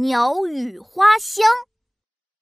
鸟语花香。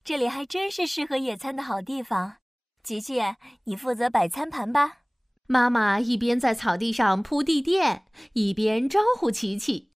这里还真是适合野餐的好地方。琪琪，你负责摆餐盘吧。妈妈一边在草地上铺地垫，一边招呼琪琪。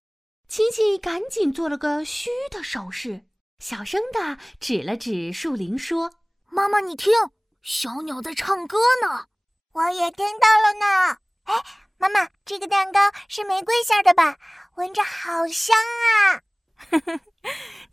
琪琪赶紧做了个嘘的手势，小声的指了指树林，说：“妈妈，你听，小鸟在唱歌呢。”我也听到了呢。哎，妈妈，这个蛋糕是玫瑰馅的吧？闻着好香啊！呵呵，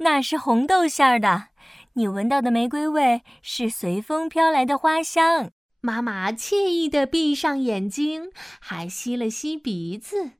那是红豆馅儿的。你闻到的玫瑰味是随风飘来的花香。妈妈惬意地闭上眼睛，还吸了吸鼻子。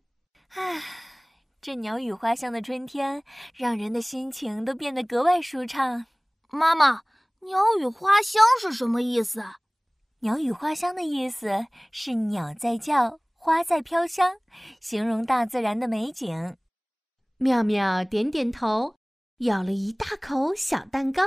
唉，这鸟语花香的春天，让人的心情都变得格外舒畅。妈妈，鸟语花香是什么意思？鸟语花香的意思是鸟在叫，花在飘香，形容大自然的美景。妙妙点点头，咬了一大口小蛋糕，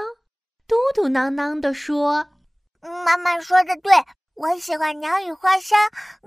嘟嘟囔囔地说：“妈妈说的对，我喜欢鸟语花香，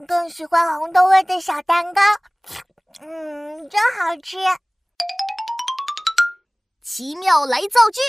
更喜欢红豆味的小蛋糕。嗯，真好吃。”奇妙来造句，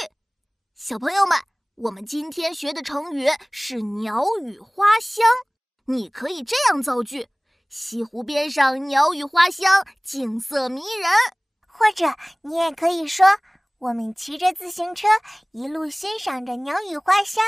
小朋友们。我们今天学的成语是“鸟语花香”，你可以这样造句：西湖边上鸟语花香，景色迷人。或者你也可以说：我们骑着自行车，一路欣赏着鸟语花香。